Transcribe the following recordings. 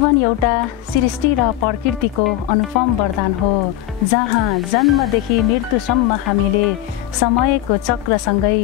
जीवन एउटा सृष्टि र प्रकृतिको अनुपम वरदान हो जहाँ जन्मदेखि मृत्युसम्म हामीले समयको चक्रसँगै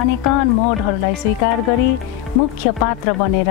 अनेकन मोडहरूलाई स्वीकार गरी मुख्य पात्र बनेर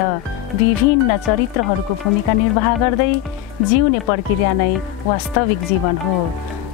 विभिन्न चरित्रहरूको भूमिका निर्वाह गर्दै जिउने प्रक्रिया नै वास्तविक जीवन हो।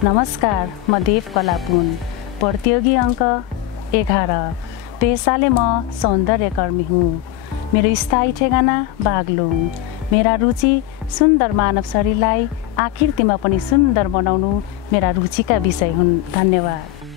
नमस्कार म देव कलापुन प्रतियोगी अङ्क एघार पेसाले म सौन्दर्यकर्मी हुँ। मेरो स्थायी ठेगाना बागलुङ। मेरा रुचि सुन्दर मानव शरीरलाई आखिर तिमा पनि सुन्दर बनाउनु मेरा रुचिका विषय हुन्। धन्यवाद।